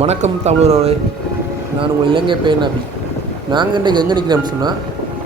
வணக்கம் தமிழர்களே. நான் உங்கள் இலங்கை பேர் நபி நாங்கள் இன்றைக்கு எங்கே நிற்கிறோம்னு சொன்னால்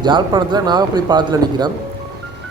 ஜாழ்ப்பாணத்தில் நாகப்பள்ளி பாலத்தில் நிற்கிறோம்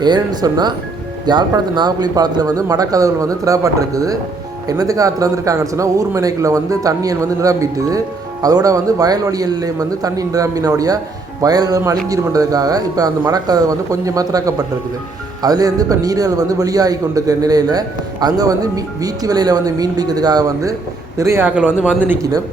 ஏன்னு சொன்னால் ஜாழ்ப்பாணத்து நாகப்பள்ளி பாலத்தில் வந்து மடக்கதவுகள் வந்து திறப்பட்டிருக்குது என்னத்துக்காக திறந்துருக்காங்கன்னு சொன்னால் ஊர் மனைக்குள்ளே வந்து தண்ணியல் வந்து நிரம்பிட்டுது. அதோட வந்து வயல்வெளிகள்லேயும் வந்து தண்ணி நிரம்பினோடைய வயல்களும் அழிஞ்சிருமன்றதுக்காக இப்போ அந்த மடக்கதவு வந்து கொஞ்சமாக திறக்கப்பட்டிருக்குது. அதுலேருந்து இப்போ நீர்கள் வந்து வெளியாகி கொண்டிருக்கிற நிலையில் அங்கே வந்து மீ வீட்டு விலையில் வந்து மீன் பிடிக்கிறதுக்காக வந்து நிறைய ஆட்கள் வந்து வந்து நிற்கணும்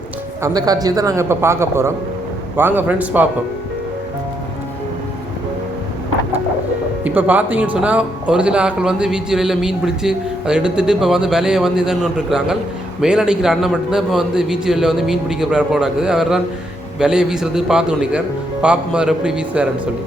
அந்த காட்சியை தான் நாங்கள் இப்போ பார்க்க போகிறோம் வாங்க ஃப்ரெண்ட்ஸ் பார்ப்போம். இப்போ பார்த்தீங்கன்னு சொன்னால் ஒரு சில ஆட்கள் வந்து வீச்சு விலையில் மீன் பிடிச்சி அதை எடுத்துகிட்டு இப்போ வந்து விலையை வந்து இதன்னு இருக்கிறாங்க மேலே நிற்கிற அண்ணன் மட்டும்தான் இப்போ வந்து வீச்சு விலையில் வந்து மீன் பிடிக்க போடாக்குது அவர் தான் விலையை வீசுறதுக்கு பார்த்து கொண்டிருக்கார். பார்ப்போம் அவர் எப்படி வீசுறாருன்னு சொல்லி.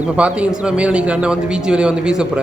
இப்போ பார்த்தீங்கன்னு சொன்னால் மேலே நிற்கிற அண்ணன் வந்து வீச்சு வெளியே வந்து வீச போகிற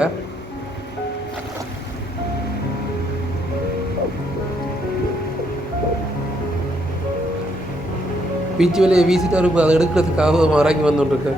பீச்சு வலையை வீசிட்டா அவர் அதை எடுக்கிறதுக்காக இறங்கி வந்துட்டுருக்கு.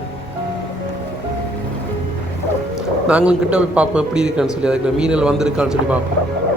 நாங்களும் கிட்ட போய் பார்ப்போம் எப்படி இருக்கான்னு சொல்லி அதுக்கு மீனல் வந்திருக்கான்னு சொல்லி பார்ப்போம்.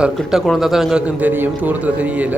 அவர் கிட்ட கொண்டு தான் எங்களுக்கும் தெரியும். தூரத்தில் தெரியல.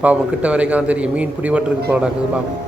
பாவம் கிட்ட வரைக்கும் தெரியும். மீன் பிடிபட்டுருக்கு போடாக்குது பாப்போம்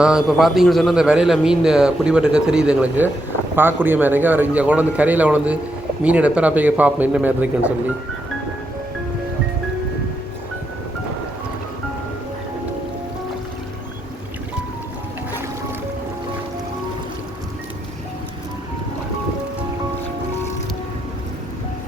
ஆ இப்போ பார்த்தீங்கன்னு சொன்னால் அந்த விலையில் மீன் பிடிபட்டுருக்க தெரியுது எங்களுக்கு. பார்க்கக்கூடிய மாதிரி எங்கே அவர் இங்கே கொண்டு கரையில் கொண்டு மீன் எடுப்பார் அப்போ பார்ப்போம். என்ன மாதிரி இருக்குன்னு சொல்லி.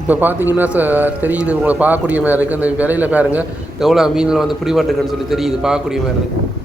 இப்போ பார்த்தீங்கன்னா ச தெரியுது. உங்களை பார்க்கக்கூடிய மாதிரி இருக்குது அந்த விலையில் பாருங்க. எவ்வளோ மீனில் வந்து பிடிபட்டுருக்குன்னு சொல்லி தெரியுது. பார்க்கக்கூடிய மாதிரி இருக்குது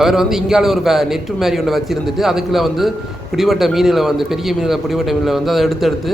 அவர் வந்து இங்கால ஒரு நெட்டு மாதிரி ஒன்று வச்சுருந்துட்டு அதுக்குள்ளே வந்து பிடிபட்ட மீன்களை வந்து பெரிய மீன்களை பிடிபட்ட மீன்களை வந்து அதை எடுத்து எடுத்து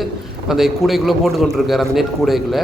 அந்த கூடைக்குள்ளே போட்டுக்கொண்டிருக்கார் அந்த நெட் கூடைக்குள்ளே.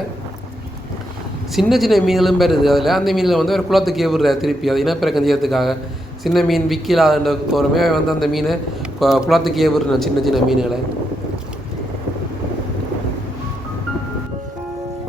சின்ன சின்ன மீன்களும் வருது அதில் அந்த மீனில் வந்து அவர் குளத்துக்கு ஏவுறாரு திருப்பி. அது இனப்பெருக்கம் செய்யறதுக்காக சின்ன மீன் விற்கலாத தோறமே வந்து அந்த மீனை குளத்துக்கு விடுறேன் சின்ன சின்ன மீன்களை.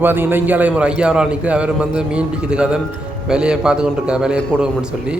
பார்த்தீங்கன்னா இங்கே ஒரு ஐயாயிரம் ஒரு ஆள் அவர் வந்து மீன் பிடிக்கிறதுக்காக தான் வேலையை பார்த்து கொண்டிருக்கார் வேலையை போடுவோம்னு சொல்லி.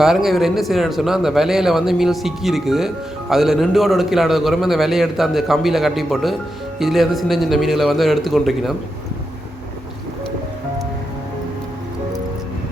பாருங்க இவர் என்ன செய்யறாருன்னு சொன்னால் அந்த விலையில வந்து மீன் சிக்கி இருக்குது. அதில் நின்றோட எடுக்கலாட குறைமே அந்த விலையை எடுத்து அந்த கம்பியில் கட்டி போட்டு இதில் வந்து சின்ன சின்ன மீன்களை வந்து எடுத்து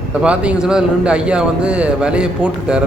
இப்போ பார்த்தீங்கன்னு சொன்னால் அதில் ரெண்டு ஐயா வந்து விலையை போட்டுட்டார்.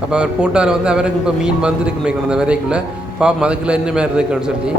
அப்போ அவர் போட்டார் வந்து அவருக்கு இப்போ மீன் வந்துருக்குன்னு நினைக்கிறேன் அந்த விலைக்குள்ளே. பாப்போம் அதுக்குள்ளே என்ன மாதிரி இருக்குன்னு சொல்லி.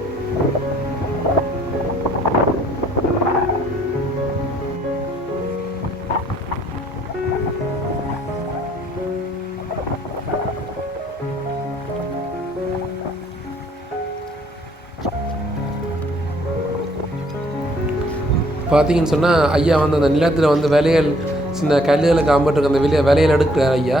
பார்த்தீங்கன்னு சொன்னால் ஐயா வந்து அந்த நிலத்தில் வந்து விலையல் சின்ன கல்லுகளுக்கு அம்பட்டுருக்கு அந்த வெளியே விலையில் எடுக்கிறார் ஐயா.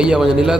ஐயா கொஞ்சம் நில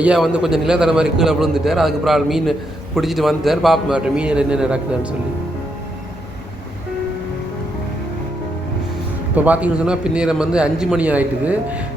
ஐயா வந்து கொஞ்சம் நிலத்தர மாதிரி கீழே விழுந்துட்டார். அதுக்கப்புறம் ஆள் மீன் பிடிச்சிட்டு வந்துட்டார். பார்ப்போம் அவர்கிட்ட மீன் என்ன நடக்குதுன்னு சொல்லி. இப்போ பார்த்தீங்கன்னு சொன்னால் பின்னேரம் வந்து அஞ்சு மணி ஆகிட்டுது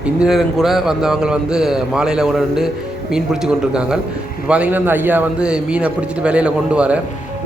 இந்த நேரம் கூட வந்தவங்க வந்து மாலையில் உடனே ரெண்டு மீன் பிடிச்சி கொண்டிருக்காங்க. இப்போ பார்த்தீங்கன்னா அந்த ஐயா வந்து மீனை பிடிச்சிட்டு விலையில கொண்டு வர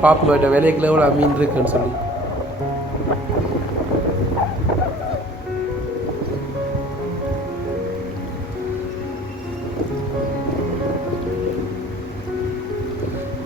பாப்போம் அவர்கிட்ட விலைக்குள்ள எவ்வளோ மீன் இருக்குன்னு சொல்லி.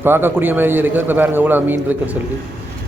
பார்க்கக்கூடிய மாதிரி இருக்குது இந்த பாருங்க எவ்வளோ மீன் இருக்குன்னு சொல்லி.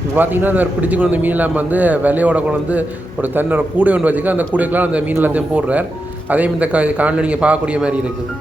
இப்போ பார்த்தீங்கன்னா அந்த பிடிச்சி கொண்டு வந்த மீன் வந்து விலையோட கொண்டு வந்து ஒரு தன்னோட கூடை ஒன்று வச்சுக்க அந்த கூடைக்கெல்லாம் அந்த மீன் எல்லாத்தையும் போடுறார். அதே மாதிரி இந்த க காணில் நீங்கள் பார்க்கக்கூடிய மாதிரி இருக்குது.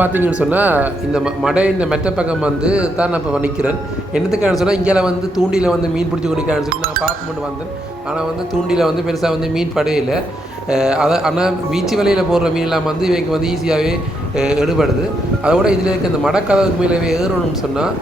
பார்த்தீங்கன்னு சொன்னால் இந்த ம மடை இந்த மெட்ட பக்கம் வந்து தான் நான் இப்போ நிற்கிறேன் என்னத்துக்கான சொன்னால் இங்கே வந்து தூண்டியில் வந்து மீன் பிடிச்சி கொண்டிருக்கான்னு சொல்லி நான் பார்க்க மட்டும் வந்தேன். ஆனால் வந்து தூண்டியில் வந்து பெருசாக வந்து மீன் படையில. அதை ஆனால் பீச்சு வலையில் போடுற மீன்லாம் வந்து இவைக்கு வந்து ஈஸியாகவே எடுபடுது. அதோட இதில் இருக்க இந்த மடக்கதவுக்கு மேலே ஏறணும்னு சொன்னால்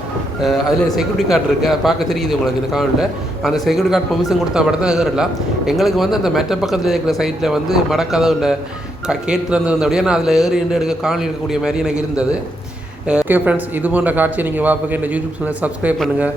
அதில் செக்யூரிட்டி கார்டு இருக்குது அதை பார்க்க தெரியுது உங்களுக்கு இந்த காவலில் அந்த செக்யூரிட்டி கார்டு பெர்மிஷன் கொடுத்தா மட்டும் தான் ஏறலாம். எங்களுக்கு வந்து அந்த மெட்ட பக்கத்தில் இருக்கிற சைட்டில் வந்து மடக்கதவில் க கேட் திறந்திருந்தபடியே நான் அதில் ஏறி நின்று எடுக்க காணொலி எடுக்கக்கூடிய மாதிரி எனக்கு இருந்தது. ஓகே ஃப்ரெண்ட்ஸ் இது போன்ற காட்சியை நீங்கள் பார்ப்பீங்க. இந்த யூடியூப் சேனல் சப்ஸ்கிரைப் பண்ணுங்கள்